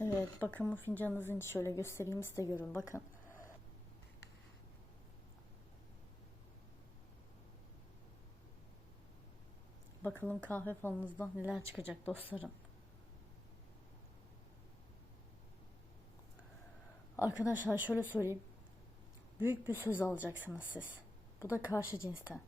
Evet bakımı fincanınızın şöyle göstereyim size görün bakın. Bakalım kahve falınızda neler çıkacak dostlarım. Arkadaşlar şöyle söyleyeyim. Büyük bir söz alacaksınız siz. Bu da karşı cinsten.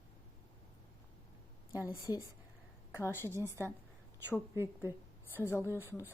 Yani siz karşı cinsten çok büyük bir söz alıyorsunuz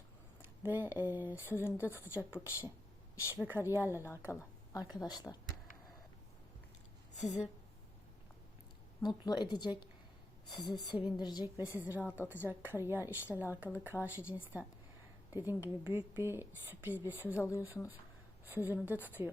ve e, sözünü de tutacak bu kişi. İş ve kariyerle alakalı arkadaşlar. Sizi mutlu edecek, sizi sevindirecek ve sizi rahatlatacak kariyer işle alakalı karşı cinsten. Dediğim gibi büyük bir sürpriz bir söz alıyorsunuz. Sözünü de tutuyor.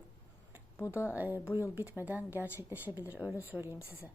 Bu da e, bu yıl bitmeden gerçekleşebilir öyle söyleyeyim size.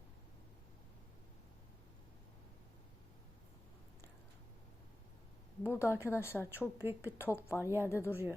Burada arkadaşlar çok büyük bir top var yerde duruyor.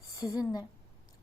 Sizinle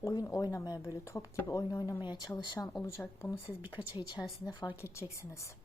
oyun oynamaya böyle top gibi oyun oynamaya çalışan olacak. Bunu siz birkaç ay içerisinde fark edeceksiniz.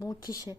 Bu kişi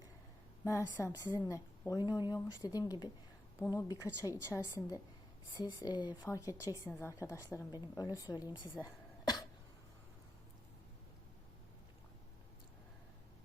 meğersem sizinle oyun oynuyormuş dediğim gibi bunu birkaç ay içerisinde siz e, fark edeceksiniz arkadaşlarım benim öyle söyleyeyim size.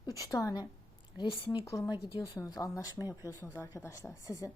Üç tane resmi kuruma gidiyorsunuz, anlaşma yapıyorsunuz arkadaşlar. Sizin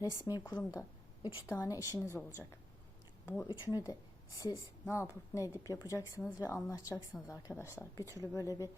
resmi kurumda üç tane işiniz olacak. Bu üçünü de siz ne yapıp ne edip yapacaksınız ve anlaşacaksınız arkadaşlar. Bir türlü böyle bir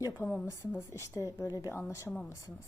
yapamamışsınız, işte böyle bir anlaşamamışsınız.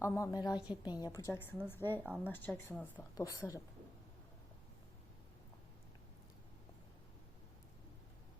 Ama merak etmeyin yapacaksınız ve anlaşacaksınız da dostlarım.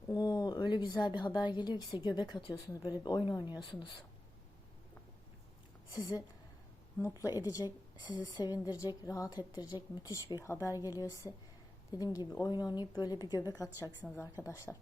O öyle güzel bir haber geliyor ki size göbek atıyorsunuz böyle bir oyun oynuyorsunuz. Sizi mutlu edecek, sizi sevindirecek, rahat ettirecek müthiş bir haber geliyor size. Dediğim gibi oyun oynayıp böyle bir göbek atacaksınız arkadaşlar.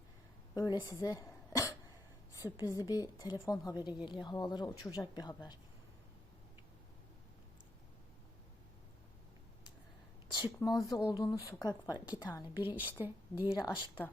Öyle size sürprizli bir telefon haberi geliyor. Havalara uçuracak bir haber. Çıkmazda olduğunuz sokak var iki tane. Biri işte, diğeri aşkta.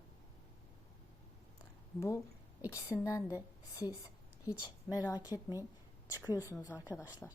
Bu ikisinden de siz hiç merak etmeyin çıkıyorsunuz arkadaşlar.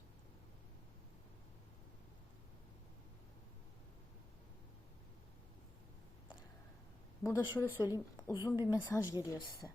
Burada şöyle söyleyeyim uzun bir mesaj geliyor size.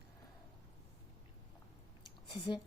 Sizi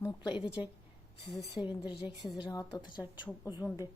mutlu edecek, sizi sevindirecek, sizi rahatlatacak çok uzun bir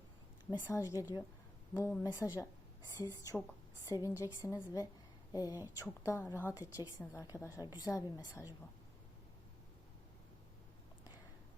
mesaj geliyor. Bu mesaja siz çok sevineceksiniz ve e, çok daha rahat edeceksiniz arkadaşlar. Güzel bir mesaj bu.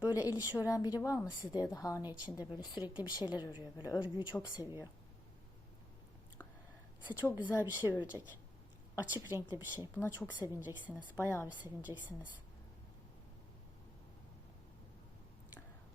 Böyle el işi öğren biri var mı sizde ya da hane içinde böyle sürekli bir şeyler örüyor. Böyle örgüyü çok seviyor. Size çok güzel bir şey örecek. Açık renkli bir şey. Buna çok sevineceksiniz. Bayağı bir sevineceksiniz.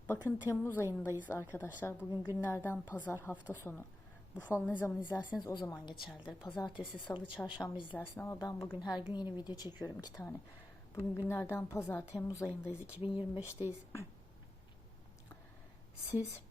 Bakın Temmuz ayındayız arkadaşlar. Bugün günlerden pazar hafta sonu. Bu falı ne zaman izlerseniz o zaman geçerlidir. Pazartesi, salı, çarşamba izlersin ama ben bugün her gün yeni video çekiyorum iki tane. Bugün günlerden pazar, Temmuz ayındayız, 2025'teyiz. Siz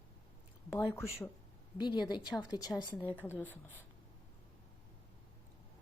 baykuşu bir ya da iki hafta içerisinde yakalıyorsunuz.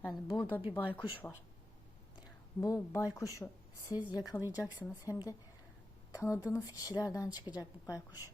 Yani burada bir baykuş var. Bu baykuşu siz yakalayacaksınız. Hem de tanıdığınız kişilerden çıkacak bu baykuş.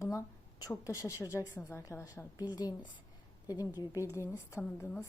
Buna çok da şaşıracaksınız arkadaşlar. Bildiğiniz, dediğim gibi bildiğiniz, tanıdığınız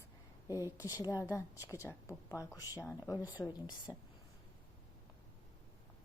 e, kişilerden çıkacak bu baykuş yani. Öyle söyleyeyim size.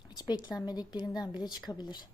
Hiç beklenmedik birinden bile çıkabilir.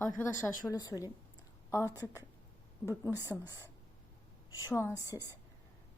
Arkadaşlar şöyle söyleyeyim. Artık bıkmışsınız. Şu an siz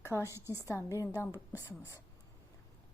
karşı cinsten birinden bıkmışsınız.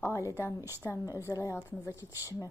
Aileden mi, işten mi, özel hayatınızdaki kişi mi?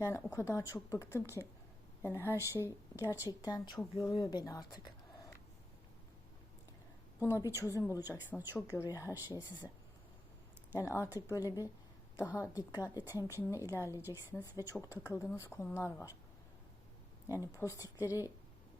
Yani o kadar çok bıktım ki yani her şey gerçekten çok yoruyor beni artık. Buna bir çözüm bulacaksınız. Çok yoruyor her şey sizi. Yani artık böyle bir daha dikkatli, temkinli ilerleyeceksiniz ve çok takıldığınız konular var. Yani pozitifleri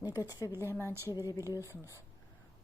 negatife bile hemen çevirebiliyorsunuz.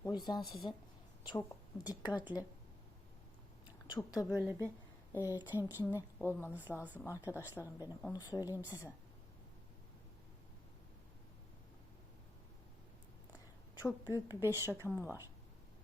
O yüzden sizin çok dikkatli, çok da böyle bir e, temkinli olmanız lazım arkadaşlarım benim. Onu söyleyeyim size. Çok büyük bir 5 rakamı var.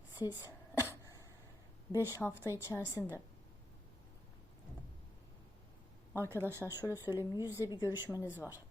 Siz 5 hafta içerisinde arkadaşlar şöyle söyleyeyim yüzde bir görüşmeniz var.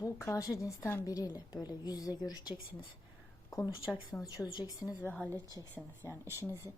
Bu karşı cinsten biriyle böyle yüz yüze görüşeceksiniz. Konuşacaksınız, çözeceksiniz ve halledeceksiniz. Yani işinizi,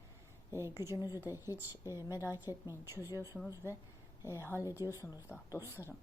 e, gücünüzü de hiç e, merak etmeyin. Çözüyorsunuz ve e, hallediyorsunuz da dostlarım.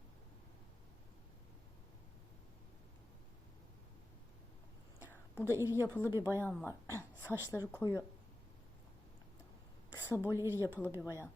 Burada iri yapılı bir bayan var. Saçları koyu. Kısa boylu iri yapılı bir bayan.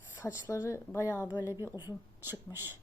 Saçları bayağı böyle bir uzun çıkmış.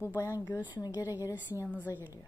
Bu bayan göğsünü gere gere sizin yanınıza geliyor.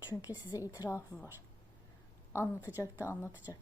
Çünkü size itirafı var. Anlatacak da anlatacak.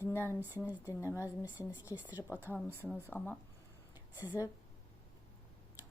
Dinler misiniz, dinlemez misiniz, kestirip atar mısınız ama size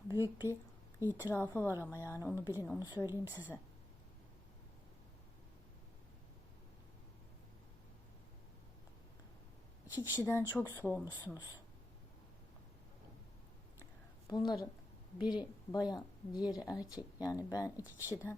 büyük bir itirafı var ama yani onu bilin, onu söyleyeyim size. İki kişiden çok soğumuşsunuz. Bunların biri bayan, diğeri erkek. Yani ben iki kişiden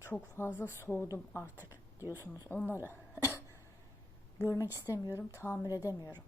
çok fazla soğudum artık diyorsunuz onları. Görmek istemiyorum, tahammül edemiyorum.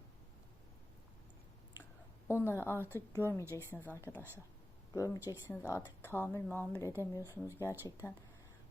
Onları artık görmeyeceksiniz arkadaşlar. Görmeyeceksiniz artık tahammül mamül edemiyorsunuz. Gerçekten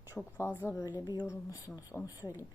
çok fazla böyle bir yorulmuşsunuz onu söyleyeyim.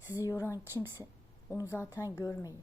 Sizi yoran kimse onu zaten görmeyin.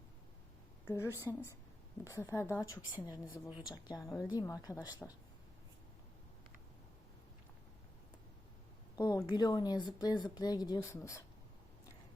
Görürseniz bu sefer daha çok sinirinizi bozacak yani öyle değil mi arkadaşlar? O güle oynaya zıplaya zıplaya gidiyorsunuz.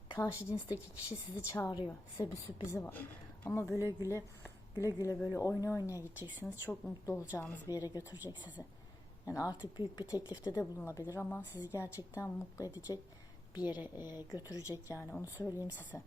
Karşı cinsteki kişi sizi çağırıyor. Size bir sürprizi var. Ama böyle güle güle güle böyle oynaya oynaya gideceksiniz. Çok mutlu olacağınız bir yere götürecek sizi. Yani artık büyük bir teklifte de bulunabilir ama sizi gerçekten mutlu edecek bir yere e, götürecek yani onu söyleyeyim size.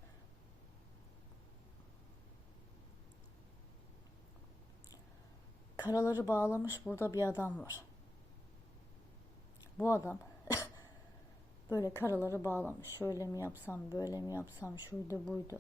Karaları bağlamış burada bir adam var. Bu adam böyle karaları bağlamış. Şöyle mi yapsam, böyle mi yapsam, şuydu buydu.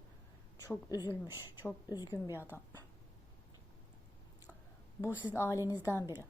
Çok üzülmüş, çok üzgün bir adam. Bu sizin ailenizden biri.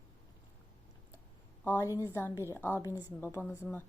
Ailenizden biri, abiniz mi, babanız mı,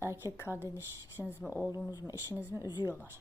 erkek kardeşiniz mi, oğlunuz mu, eşiniz mi üzüyorlar.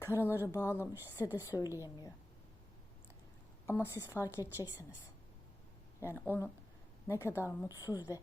Karaları bağlamış, size de söyleyemiyor. Ama siz fark edeceksiniz. Yani onun ne kadar mutsuz ve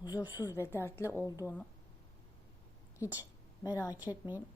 huzursuz ve dertli olduğunu hiç merak etmeyin.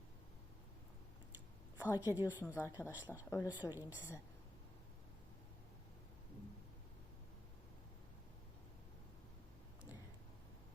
Fark ediyorsunuz arkadaşlar. Öyle söyleyeyim size.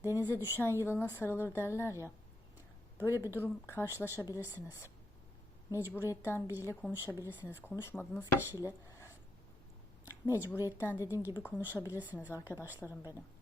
Denize düşen yılana sarılır derler ya. Böyle bir durum karşılaşabilirsiniz. Mecburiyetten biriyle konuşabilirsiniz. Konuşmadığınız kişiyle mecburiyetten dediğim gibi konuşabilirsiniz arkadaşlarım benim.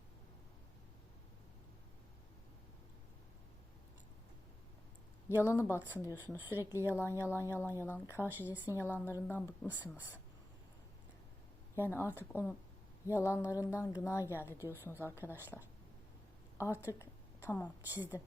Yalanı batsın diyorsunuz. Sürekli yalan yalan yalan yalan. Karşı cinsin yalanlarından bıkmışsınız. Yani artık onun yalanlarından gına geldi diyorsunuz arkadaşlar. Artık tamam çizdim.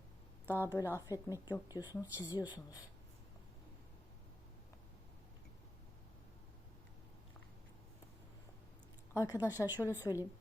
Daha böyle affetmek yok diyorsunuz, çiziyorsunuz. Arkadaşlar şöyle söyleyeyim.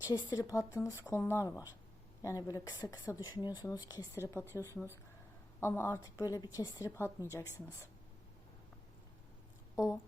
Kestirip attığınız konular var. Yani böyle kısa kısa düşünüyorsunuz, kestirip atıyorsunuz. Ama artık böyle bir kestirip atmayacaksınız. O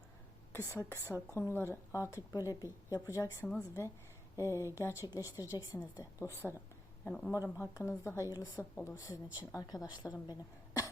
kısa kısa konuları artık böyle bir yapacaksınız ve e, gerçekleştireceksiniz de dostlarım. Yani umarım hakkınızda hayırlısı olur sizin için arkadaşlarım benim.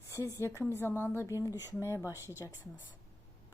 Siz yakın bir zamanda birini düşünmeye başlayacaksınız.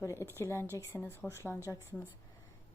Böyle etkileneceksiniz, hoşlanacaksınız.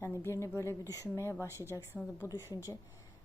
Yani birini böyle bir düşünmeye başlayacaksınız. Bu düşünce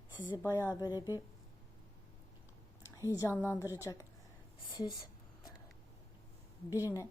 sizi bayağı böyle bir heyecanlandıracak. Siz birine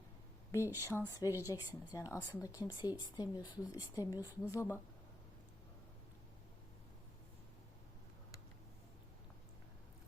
bir şans vereceksiniz. Yani aslında kimseyi istemiyorsunuz, istemiyorsunuz ama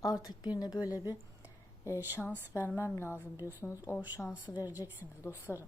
artık birine böyle bir e, şans vermem lazım diyorsunuz. O şansı vereceksiniz dostlarım.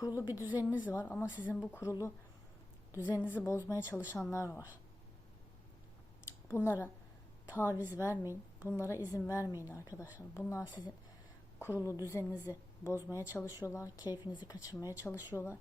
Kurulu bir düzeniniz var ama sizin bu kurulu düzeninizi bozmaya çalışanlar var. Bunlara taviz vermeyin. Bunlara izin vermeyin arkadaşlar. Bunlar sizin kurulu düzeninizi bozmaya çalışıyorlar. Keyfinizi kaçırmaya çalışıyorlar.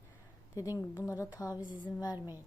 Dediğim gibi bunlara taviz izin vermeyin.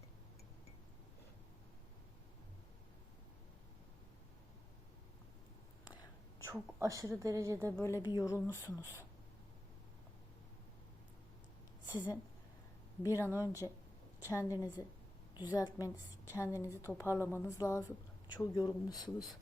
Çok aşırı derecede böyle bir yorulmuşsunuz. Sizin bir an önce kendinizi düzeltmeniz, kendinizi toparlamanız lazım. Çok yorulmuşsunuz.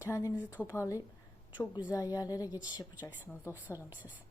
Kendinizi toparlayıp çok güzel yerlere geçiş yapacaksınız dostlarım siz.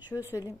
Şöyle söyleyeyim.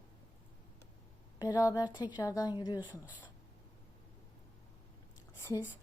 Beraber tekrardan yürüyorsunuz. Siz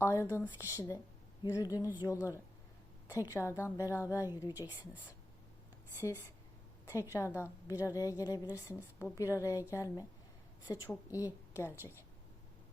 ayrıldığınız kişide yürüdüğünüz yolları tekrardan beraber yürüyeceksiniz. Siz tekrardan bir araya gelebilirsiniz. Bu bir araya gelme size çok iyi gelecek.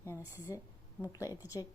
Yani sizi mutlu edecek,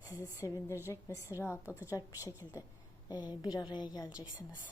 sizi sevindirecek ve sizi rahatlatacak bir şekilde bir araya geleceksiniz.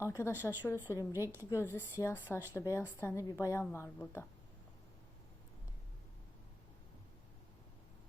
Arkadaşlar şöyle söyleyeyim. Renkli gözlü, siyah saçlı, beyaz tenli bir bayan var burada.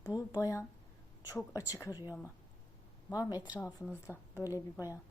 Bu bayan çok açık arıyor ama. Var mı etrafınızda böyle bir bayan?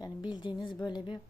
Yani bildiğiniz böyle bir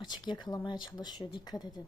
açık yakalamaya çalışıyor. Dikkat edin.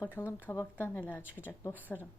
Bakalım tabakta neler çıkacak dostlarım.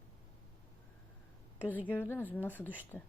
Gözü gördünüz mü nasıl düştü?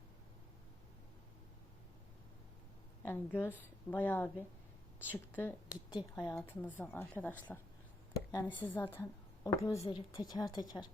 Yani göz bayağı bir çıktı gitti hayatınızdan arkadaşlar. Yani siz zaten o gözleri teker teker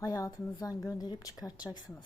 hayatınızdan gönderip çıkartacaksınız.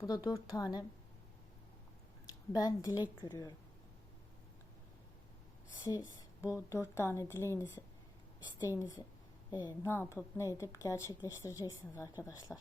Burada dört tane ben dilek görüyorum. Siz bu dört tane dileğinizi, isteğinizi e, ne yapıp ne edip gerçekleştireceksiniz arkadaşlar.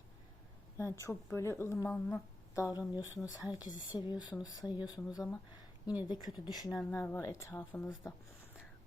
Yani çok böyle ılımanlı davranıyorsunuz, herkesi seviyorsunuz, sayıyorsunuz ama yine de kötü düşünenler var etrafınızda.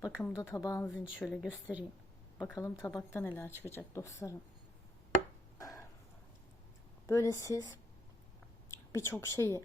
Bakın burada tabağınızın şöyle göstereyim. Bakalım tabakta neler çıkacak dostlarım. Böyle siz birçok şeyi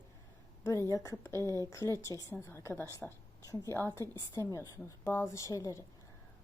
böyle yakıp e, kül edeceksiniz arkadaşlar. Çünkü artık istemiyorsunuz. Bazı şeyleri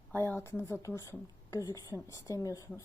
hayatınıza dursun, gözüksün istemiyorsunuz.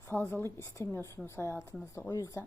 Fazlalık istemiyorsunuz hayatınızda. O yüzden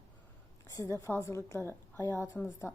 siz de fazlalıkları hayatınızdan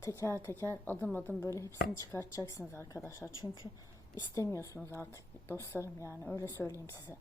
teker teker adım adım böyle hepsini çıkartacaksınız arkadaşlar. Çünkü istemiyorsunuz artık dostlarım yani öyle söyleyeyim size.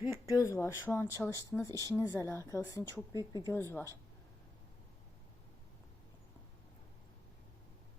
Büyük göz var. Şu an çalıştığınız işinizle alakalı sizin çok büyük bir göz var.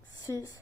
Siz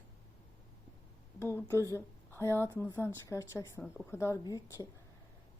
bu gözü hayatınızdan çıkartacaksınız. O kadar büyük ki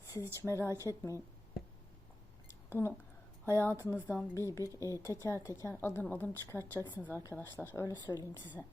siz hiç merak etmeyin. Bunu hayatınızdan bir bir e, teker teker adım adım çıkartacaksınız arkadaşlar. Öyle söyleyeyim size.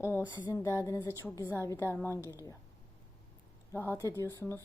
O sizin derdinize çok güzel bir derman geliyor. Rahat ediyorsunuz,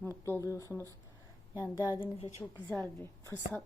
mutlu oluyorsunuz. Yani derdinize çok güzel bir fırsat.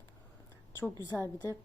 Çok güzel bir de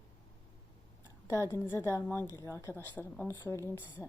derdinize derman geliyor arkadaşlarım. Onu söyleyeyim size.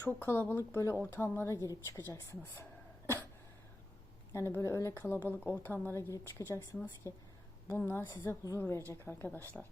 Çok kalabalık böyle ortamlara girip çıkacaksınız. yani böyle öyle kalabalık ortamlara girip çıkacaksınız ki bunlar size huzur verecek arkadaşlar.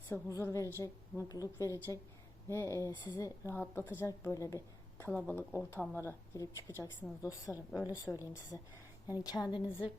Size huzur verecek, mutluluk verecek ve e, sizi rahatlatacak böyle bir kalabalık ortamlara girip çıkacaksınız dostlarım. Öyle söyleyeyim size. Yani kendinizi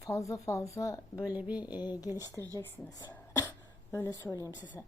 fazla fazla böyle bir e, geliştireceksiniz. Öyle söyleyeyim size.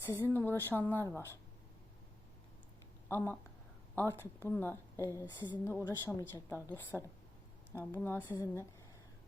Sizinle uğraşanlar var. Ama Artık bunlar e, sizinle uğraşamayacaklar dostlarım. Yani bunlar sizinle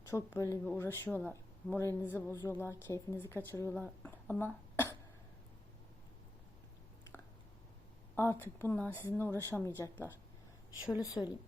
çok böyle bir uğraşıyorlar. Moralinizi bozuyorlar, keyfinizi kaçırıyorlar. Ama artık bunlar sizinle uğraşamayacaklar. Şöyle söyleyeyim.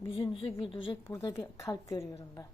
Yüzünüzü güldürecek burada bir kalp görüyorum ben.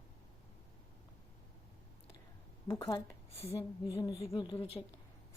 Bu kalp sizin yüzünüzü güldürecek,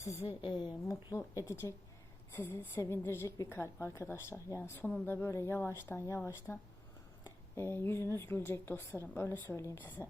sizi e, mutlu edecek, sizi sevindirecek bir kalp arkadaşlar. Yani sonunda böyle yavaştan yavaştan e, yüzünüz gülecek dostlarım. Öyle söyleyeyim size.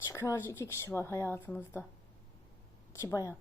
Çıkarcı iki kişi var hayatınızda. İki bayan.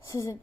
Sizin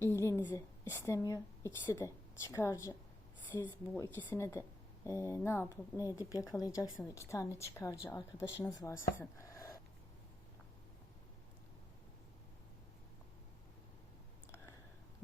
iyiliğinizi istemiyor. İkisi de çıkarcı. Siz bu ikisini de e, ne yapıp ne edip yakalayacaksınız. İki tane çıkarcı arkadaşınız var sizin.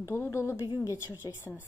Dolu dolu bir gün geçireceksiniz.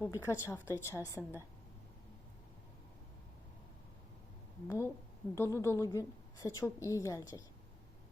Bu birkaç hafta içerisinde. Bu dolu dolu gün size çok iyi gelecek.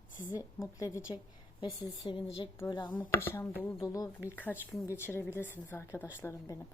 Sizi mutlu edecek ve sizi sevinecek böyle muhteşem dolu dolu birkaç gün geçirebilirsiniz arkadaşlarım benim.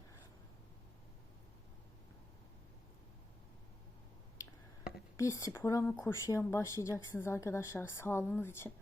Bir spora mı koşuya mı başlayacaksınız arkadaşlar sağlığınız için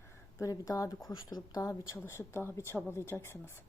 böyle bir daha bir koşturup daha bir çalışıp daha bir çabalayacaksınız.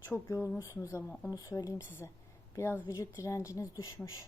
Çok yorulmuşsunuz ama onu söyleyeyim size. Biraz vücut direnciniz düşmüş.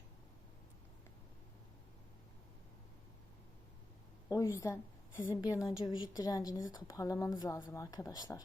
O yüzden sizin bir an önce vücut direncinizi toparlamanız lazım arkadaşlar.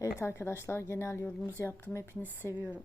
Evet arkadaşlar genel yorumunuzu yaptım. Hepinizi seviyorum.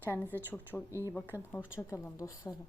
Kendinize çok çok iyi bakın. Hoşçakalın dostlarım.